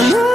And